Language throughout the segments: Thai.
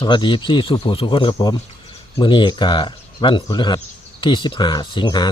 สวัสดีพี่สุผู้สุคนกับผมเมื้อนี้กะวันพฤหัสที่15สิงหา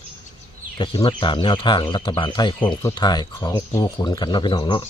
2567ก็สิมาตามแนวทางรัฐบาลไทยโค้งสุดท้ายของปูขุนกันนาะพี่น้องเนาะ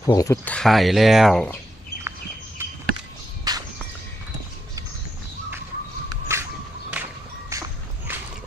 โค้งสุดท้ายแล้ว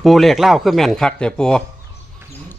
ปูเลขเล่าคือแม่นคักแต่ปู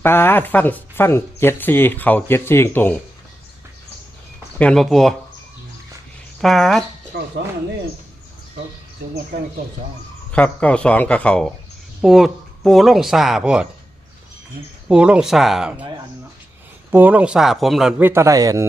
ปาดฟันฟันเจ็ดซีเข่าเจ็ดซีตรงแม่นบ่ปัวปาดเก้าสองอันนี้เขาถึงมาตั้งเก้าสองครับเก้าสองกับเขาปูปูลงซาพอดปูลงซาหลายอันเนาะปูลงซาผมล่ะมิตรได้อัน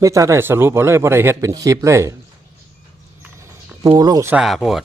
มิตรได้สรุปเอาเลยบ่ได้เฮ็ดเป็นคลิปเลย ปูลงซาพอด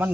มัน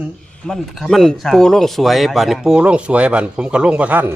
มันคำมันสร้างปูลงสวยบัดนี้หลาปูลงสวยบัดผมก็ลงบ่ทัน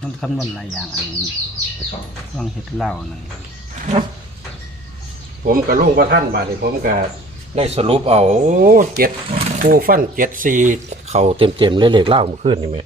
มันคำนวณหลายอย่างอันนี้วางเห็ดเหล้านั่นผมก็ลงบ่ทันบัดนี้ผมก็ได้สรุปเอาโอ้เจ็ดปูฟันเจ็ดซีเข่าเต็มๆเลยเลขเล่าเมื่อคืนนี่แหม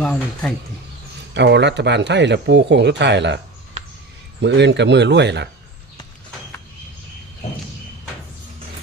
ว่าเอาเลยไทยติเอารัฐบาลไทยละปูโค้งสุดท้ายล่ะ มืออื่นกับมือรวยล่ะ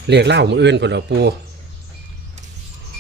เรียกเล่ามืออื่นเพิ่นเอาปู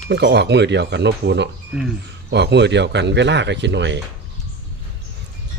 มันก็ออกมือเดียวกันเนาะปูเนาะอืมออกมือเดียวกัน เวลาก็คิดหน่อย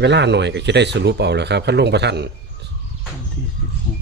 เวลาหน่อยก็จะได้สรุปเอาแล้วครับพันลงประท่านวันที่สิบหก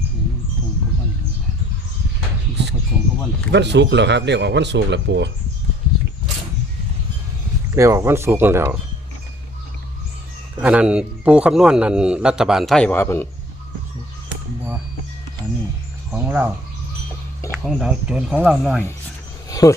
ตรงกับวันที่หกตรงกับวันศุกร์วันศุกร์เหรอครับเรียกออกวันศุกร์ละปูเรียกออกวันศุกร์นั่นแล้ว อันนั้นปูคำนวณนั่นรัฐบาลไทยบ่ครับมันบัวอันนี้ของเรา ของเราโจรของเราหน่อย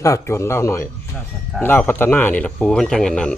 เล่าจนเล่าหน่อยเราภาษาเล่าวพัฒนานี่ละปูมันจังกันนั้น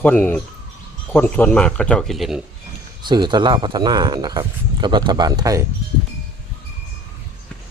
คนคนส่วนมากเขาเจ้ากิเลนสื่อแตะเล่าวพัฒนานะครับ กับรัฐบาลไทย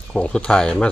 โค้งสุดท้ายมา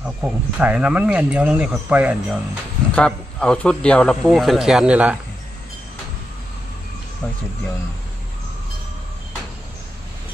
เอาโคงใส่นะมันมีอันเดียวนึงนี่ข่อยปล่อยอันเดียวนึงครับ เอาชุดเดียวละปูแขนๆนี่ละปล่อยสุดเดียวนึง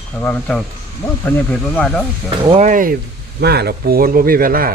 แต่ว่ามันเจ้าบ่พันยาเพชรบ่มาดอกเดี๋ยวโอ้ย มาแล้วปูมันบ่มีเวลา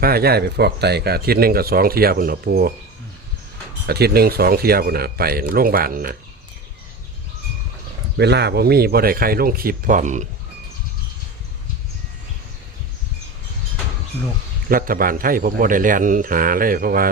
ผ้าย่ายไปฟอกไตก็อาทิตย์หนึ่งกับสองเที่ยพุ่นเนาะปูอาทิตย์หนึ่งสองเที่ยพุ่นน่ะ ไปโรงพยาบาลนะเวลาบ่มีบ่ได้ใครลงคลิปพร้อม ลูกรัฐบาลไทยผมบ่ได้เรียนหาเลย เพราะว่า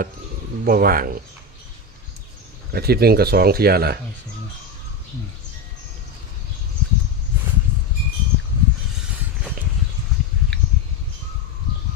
บ่ว่าง อาทิตย์หนึ่งกับสองเที่ยล่ะเอาสิอื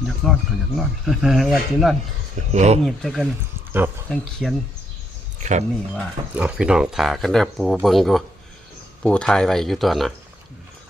อยากนอนก็อยากนอน ว่าสินอนเนาะหยิบจะกันเอาจังเขียนครับนี่ว่าเอาพี่น้องถากันได้อปูเบิงอยู่ปูไทยไว้อยู่ตัวน่ะ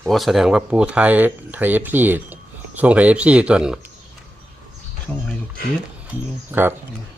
โอ้แสดงว่าปูไทยไทยเอฟซีส่งให้เอฟซีตัวน่ะ ช่องให้ลูกศิษย์อยู่ครับ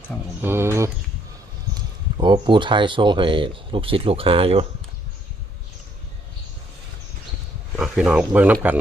ทางผมอืมโอ้ปูไทยส่งให้ลูกศิษย์ลูกหาอยู่เอาพี่น้องเบิ่งน้ำกัน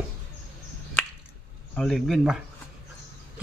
เอาเหล็กวิ่นปะ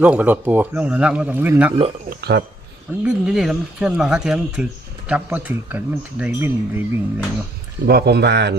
ลงไปรถปูลงแล้วนะว่าต้องวิ่นนักลครับ มันวิ่นอยู่นี่แล้วมันส่วนมากเขาเทียมนถือจับว่าถือกันมันได้วิ่นได้วิ่งได้อยู่บอกผมบ้าน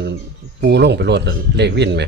ปูลงไปรถเลขวินไหม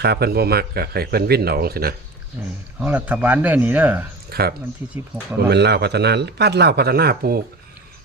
ค่าเพิ่นบ่มักก็ให้เพิ่นวินเอาสินะเออของรัฐบาลเด้อนี่เด้อครับวันที่สิบหกว่ามันลาวพัฒนาปัดลาวพัฒนาปู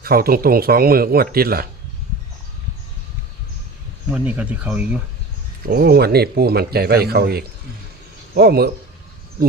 เข้าตรงๆสองมืองวดติดล่ะ วันนี้ก็จะเข้าอีกอยู่โอ้งวดนี้ปูมันใจไว้เข้าอีก โอ้มือ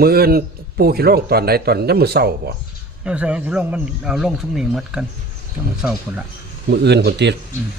มืออื่นปูขี้ร่องตอนไหนตอนยังมือเศร้าบ่เดี๋ยวใส่ที่ลงมันเอาลงทุกนี้หมดกันจังเศร้าคนละ มืออื่นคนติดอืม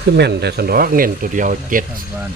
คือแม่นแต่สนอกเน้นตัวเดียวเจ็ดรัฐบาล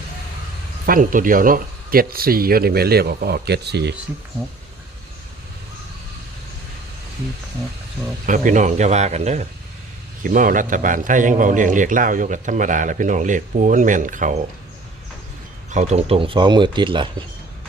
ฟันตัวเดียวเนาะเจ็ดสี่อยู่นี่แม่เรียกออกก็ออกเจ็ดสี่สิบหกสิบหกสองเอาพี่น้องจะว่ากันเด้อขี้เมารัฐบาลไทยยังเบาเรียงเรียกเล่าวอยู่กับธรรมดาแหละพี่น้องเรียกปูมันแม่นเขา เขาตรงๆสองมือติดล่ะ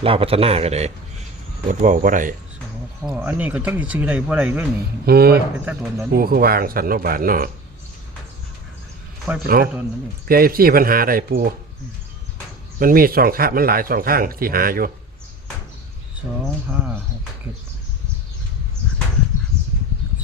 เล่าวพัฒนาก็ได้ วดเว้าก็ได้สองข้ออันนี้ก็จักสิซื้อได้บ่ได้ด้วยนี่อืม ปล่อยเป็นตะโดนแล้วปูนี่คือวางสันเนาะบานเนาะ ปล่อยเป็นตะโดนแล้วนี่ พีไอซีปัญหาใดปู มันมีสองทางมันหลายสองทางที่หาอยู่ สองห้าหกเจ็ด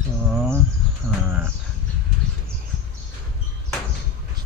สองห้า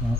หก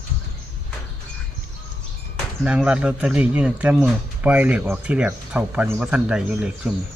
นางรัดลอตเตอรี่อยืนแต่มือปล่อยเหล็กออกที่เหล็กเท่าปันนี้ว่าท่านใดอยู่เหล็กซุ่มนี่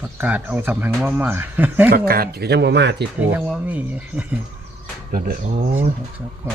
ประกาศเอาทำแห่งว่ามาประกาศก็ยังบ่มาที่ปูยังว่ามีเดี๋ยวเดี๋ยวโอ้หกสักข้อ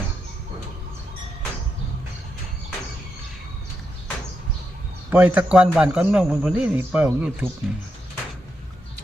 ปล่อยตะกอนบ้านก้อนเมืองบนพนนี้นี่ปล่อยยูทูบนี่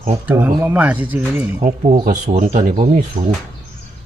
ของทำปูแห่งว่ามาซื่อๆนี่ของปูกับศูนย์ตัวนี้บ่มีศูนย์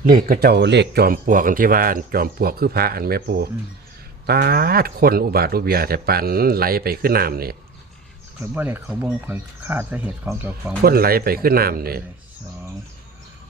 เลขก็เจ้าเลขจอมปลวกกันที่ว่าจอมปลวกคือพระอันแม่ปู ปาดคนอุบาทอุเบียแต่ปันไหลไปขึ้นน้ำนี่ข่อยบ่ได้เขาเบิ่งข่อยคาดสาเหตุของเจ้าของคนไหลไปขึ้นน้ำนี่สอง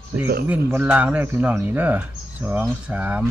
เลขวิ่นบนรางได้อพี่น้องนี่เด้อสองสาม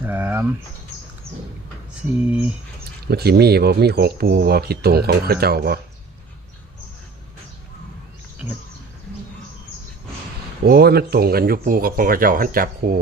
สามสี่มันสิมีบ่มีของปูบ่ผิดตรงของเขาเจ้าบ่เจ็ดโอ้ยมันตรงกันอยู่ปูกับของเขาเจ้าหันจับคู่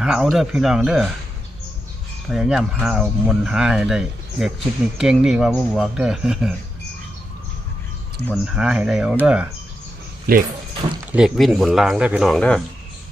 หาเอาเด้อพี่น้องเด้อพยายามหาเอามนหาให้ได้ เด็กชุดนี้เก่งนี่ว่าบ่บอกเด้อมนหาให้ได้เอาเด้อเลขเลขวิ่นบนรางได้พี่น้องเด้อ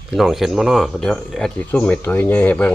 พี่น้องเห็นบ่เนาะเดี๋ยวแอดสิซุ่มให้ตัวใหญ่ให้เบิ่ง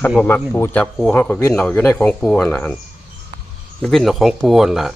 คันบ่มักปูจับปูเฮาก็วิ่นเอาอยู่ในของปูนั่นล่ะอันวิ่นเอาของปูนั่นล่ะ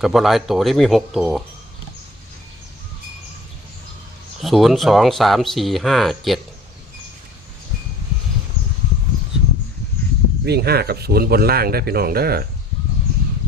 ก็บ่หลายตัวได้มีหกตัวศูนย์สองสามสี่ห้าเจ็ด วิ่งห้ากับศูนย์บนล่างได้พี่น้องเด้อ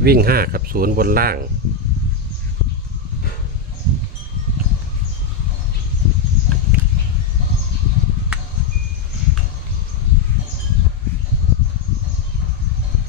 วิ่งห้ากับศูนย์บนล่าง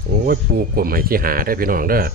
โอ้ยปูกลมให้ที่หาได้พี่น้องเด้อ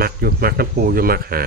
มักอยู่มักน้ำปูอยู่มักหา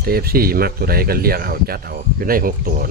เทฟซี่มักตัวใดก็เรียกเอาจัดเอาอยู่ในหกตัวน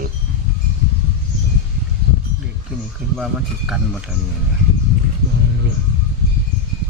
คิดว่ามันสิกันหมดอันนี้นะ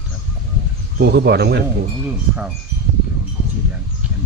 จับกูปูคือบ่อน้ำเงินโอ้ปูลืมเข้าเดี๋ยวจีแดงแค่น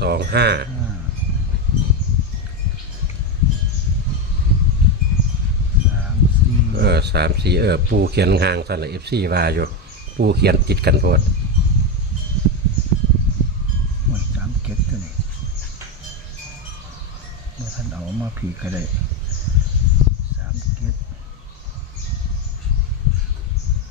สองห้า ห้าสามสี่เออสามสี่เออ ปูเขียนห่างสั่นเลยเอฟซีว่าอยู่ ปูเขียนติดกันโพดโอ้ยสามเก็ดตัวนี้เมื่อท่านเอามาผีก็ได้สามเก็ด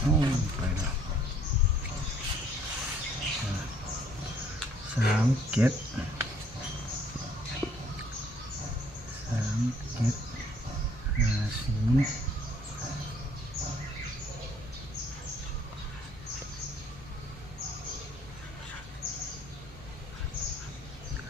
โอ้ไปแล้วสามเก็ดสามเก็ด ห้าศูนย์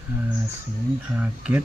ห้าศูนย์ห้าเก็ด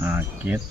ห้าเก็ด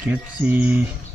เก็ดสี่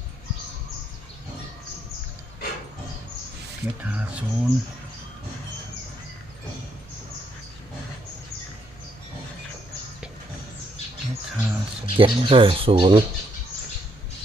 เก็ดห้าศูนย์เก็ดห้าศูนย์เจ็ดห้าศูนย์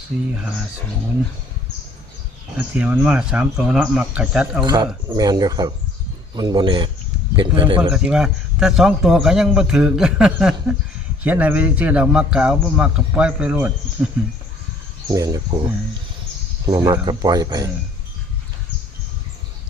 สี่ห้าศูนย์ถ้าเทียมมันมาสามตัวเนาะมักกระจัดเอาคเลรับยแมนอยู่ครับ มันโบแน่เป็นไปบางได้คนเลก็ยสิว่า ถ้าสองตัวก็ยังบ่ถือ เขียนให้ไปซื้อดอกมักกะเอาบ่มักก็ปล่อยไปโลด แมนอยู่ปูมามักก็ปล่อยไป เออ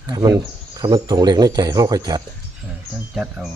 ถ้ามันถ้ามันตรงเลขในใจเฮาค่อยจัดเออต้องจัดเอา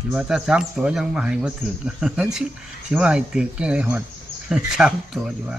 ที่ว่าถ้าสามตัวยังมาให้บ่ถือสิสิว่าให้ถือยังไงหอด สามตัวดีว่า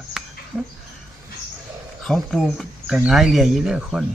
ของปูก็ง่ายเรียอยู่เด้อคน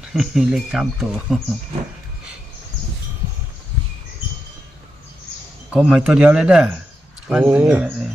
เลขสามตัว กลมให้ตัวเดียวเลยเด้อฟันตัวเดียวเลย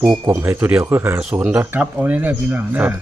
ปูกลมให้ตัวเดียวคือหาศูนย์นะ กลับเอาในเด้อพี่น้องเด้ครัอบ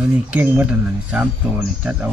ตัวนี้เก่งหมดนั่นน่สามตัวนี่จัดเอา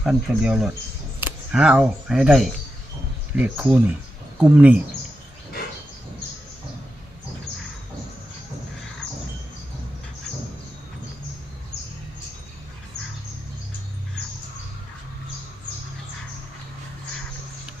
ฟันตัวเดียวหลดหาเอาให้ได้เลขคู่นี่กลุ่มนี่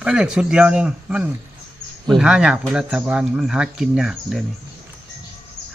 ก็เลขสุดเดียวหนึงมันมันหายากพลรัฐบาลมันหากินยากเดี๋ยวนี้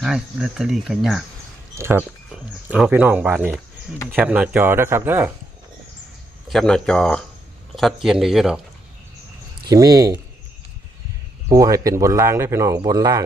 หาลอตเตอรี่ก็ยากครับ เอาพี่น้องบาทนี่แคปหน้าจอนะครับเด้อแคปหน้าจอชัดเจนดีอยู่ดอกที่มีปูให้เป็นบนล่างได้อพี่น้องบนล่าง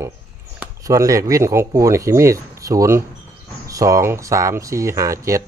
ส่วนเลขวิ่นของปูนี่ที่มีศูนย์สองสามสี่ห้าเจ็ด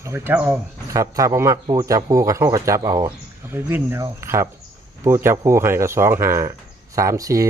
เอาไปจับเอาครับ ถ้าพ่มักปูจับคู่กับห้องกับจับเอา เอาไปวิ่นเอาครับปูจับคู่ให้กับสองหาสามสี่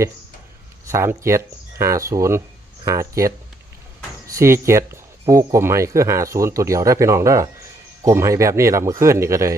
สามเจ็ดห้าศูนย์ หาเจ็ดสี่เจ็ดปูกลมให้คือหาศูนย์ตัวเดียวได้พี่น้องเด้อกลมให้แบบนี้ละมือขึ้นนี่ก็เลย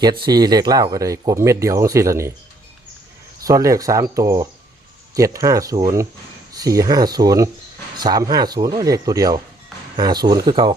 เจ็ดสี่เลขเล่าก็เลยกลมเม็ดเดียวของสี่ละนี่ส่วนเลขสามตัวเจ็ดห้าศูนย์สี่ห้าศูนย์สามห้าศูนย์เลขตัวเดียวหาศูนย์คือเก่า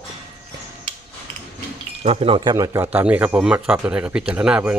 นะพี่น้องแคปหน้าจอดตามนี้ครับผมมักชอบตัวใดกับพิจารณาเบิ่ง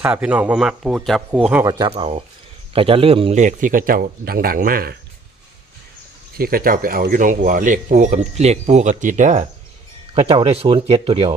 ถ้าพี่น้องบ่มักปูจับคู่เฮาก็จับเอา ก็จะเริ่มเลขที่กระเจ้าดัง ๆ มาก ที่กระเจ้าไปเอาอยู่หนองบัวเลขปูกับเลขปูกับติดเด้อกระเจ้าได้ศูนย์เจ็ดตัวเดียว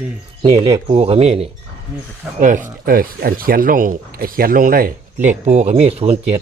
ดีนี่เลขปูกับมีนี่ นี่ก็จับเออเอออันเขียนลงไอเขียนลงได้ เลขปูกับมีศูนย์เจ็ด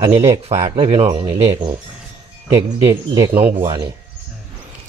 อันนี้เลขฝากได้อพี่น้องนี่เลขเลขเลขเลขหน้องบัวนี่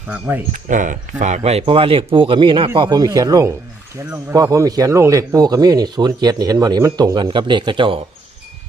ฝากไว้เออฝากไว้เพราะว่าเลขปูกับมีนะก็ผมมีเขียนลง เขียนลงไว้ก็ผมมีเขียนลงเลขปูกับมีนี่ศูนย์เจ็ดนี่เห็นบ่นี่มันตรงกันกับเลขกระเจ้า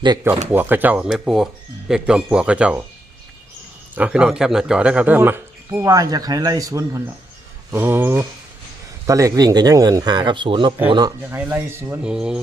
เลขจอมปลวกกระเจ้าแม่ปูเลขจอมปลวกกระเจ้า เอาพี่น้องแคปหน้าจอได้ครับเด้อมาผู้ว่าอยากให้ไล่ศูนย์พุ่นเนาะอ๋อตะเลขวิ่งกันยังเงินหากับศูนย์เนาะปูเนาะอยากให้ไล่ศูนย์อืม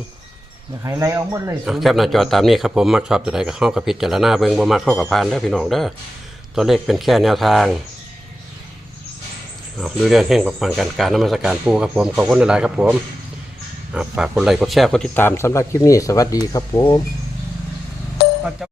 อยากให้ไล่เอาหมดเลยศูเอานย์แคปหน้าจอตามนี้ครับผมมักชอบตัวใดก็เข้ากับพิจารณาเบิ่งบ่มักเข้ากับพานเด้อพี่น้องเด้อตัวเลขเป็นแค่แนวทางเอาดูเรื่องแห่งกับฟังกันการนมัสการปูครับผมขอบคุณหลายๆครับผมอ่าฝากกดไลค์กดแชร์กดติดตามสำหรับคลิปนี้สวัสดีครับผมก็จะ